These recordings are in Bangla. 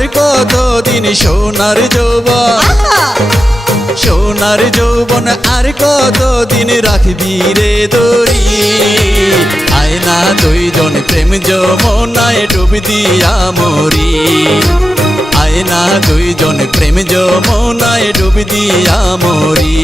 আর কত দিন সোনার যৌবন? সোনার যৌবন আর কত দিন রাখবি রে দড়ি আয়না দুইজন প্রেম যমনায় ডুব দিয়া মরি। আয়না দুইজন প্রেম যমনায় ডুব দিয়া মরি।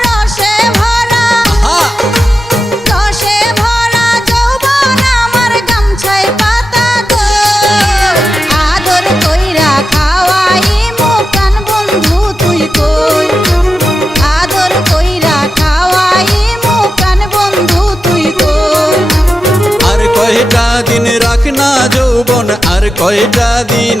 রাখ না যৌবন আর কয়টা দিন?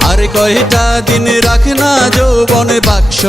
আর কয়টা দিন রাখ না যৌবন বাক্স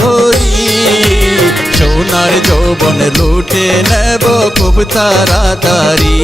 ভরি। সোনার যৌবন লুটে নেব খুব তাড়াতাড়ি।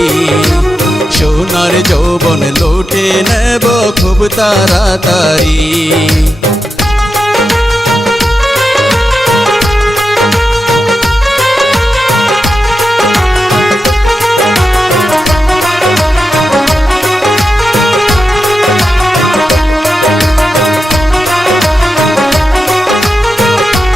সোনার যৌবন লুটে নেব খুব তাড়াতাড়ি।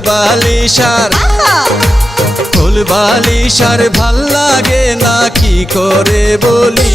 বালিশার। ফুল বালিশার ভালো লাগে না কি করে বলি?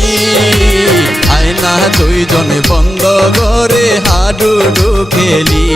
আয়না দুইজন বন্ধ করে হাডুডু খেলি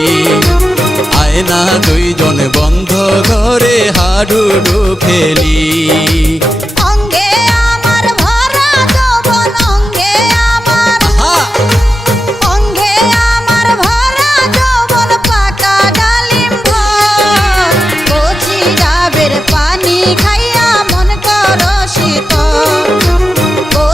আয়না দুইজন বন্ধ করে হাডুডু খেলি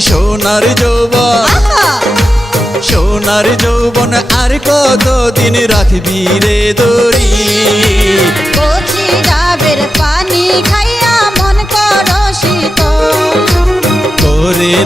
সোনার যৌবন। সোনার যৌবন আর কত দিন রাখবি রে দড়ি কচি ডাবের পানি খাইয়া মন কর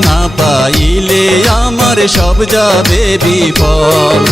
না পাইলে আমার সব যাবে বিফল